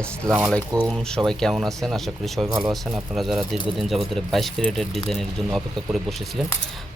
আসসালামু আলাইকুম। সবাই কেমন আছেন? আশা করি সবাই ভালো আছেন। আপনারা যারা দীর্ঘদিন যাবত ধরে বাইশ ক্যারেটের ডিজাইনের জন্য অপেক্ষা করে বসেছিলেন,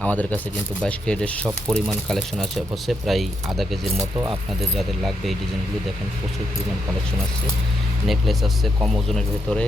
আমাদের কাছে কিন্তু বাইশ ক্যারেটের সব পরিমাণ কালেকশন আছে। অবশ্যই প্রায় আধা কেজির মতো। আপনাদের যাদের লাগবে এই ডিজাইনগুলো দেখেন, প্রচুর পরিমাণ কালেকশন আসছে নেকলেস আসছে কম ওজনের ভেতরে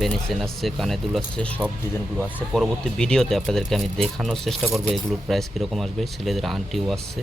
বেনিসেন আসছে কানে দুল আসছে সব ডিজাইনগুলো আসছে পরবর্তী ভিডিওতে আপনাদেরকে আমি দেখানোর চেষ্টা করব এগুলোর প্রাইস কীরকম আসবে। ছেলেদের আন্টিও আসছে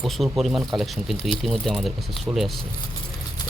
প্রচুর পরিমাণ কালেকশন কিন্তু ইতিমধ্যে আমাদের কাছে চলে আসছে।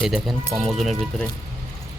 এই দেখেন কম ওজনের ভিতরে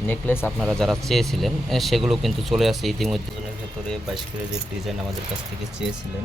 নেকলেস আপনারা যারা চেয়েছিলেন সেগুলো কিন্তু চলে আসে ইতিমধ্যে। ওজনের ভেতরে বাইশ ক্যারেটের ডিজাইন আমাদের কাছ থেকে চেয়েছিলেন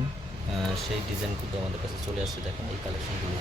সেই ডিজাইনগুলো আমাদের কাছে চলে আসছে দেখেন এই কালেকশনগুলো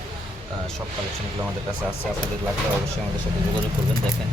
সব কালেকশনগুলো আমাদের কাছে আসছে আপনাদের লাগলে অবশ্যই আমাদের সাথে যোগাযোগ করবেন। দেখেন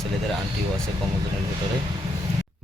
ছেলেদের আন্টিও আছে কম ওজনের ভেতরে।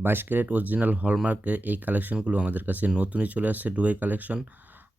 বাইশ ক্যারেট অরিজিনাল হলমার্কের এই কালেকশনগুলো আমাদের কাছে নতুনই চলে আসছে ডুবাই কালেকশন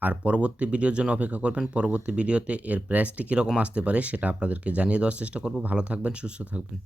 আর পরবর্তী ভিডিওর জন্য অপেক্ষা করবেন। পরবর্তী ভিডিওতে এর প্রাইসটি কীরকম আসতে পারে সেটা আপনাদেরকে জানিয়ে দেওয়ার চেষ্টা করব। ভালো থাকবেন, সুস্থ থাকবেন।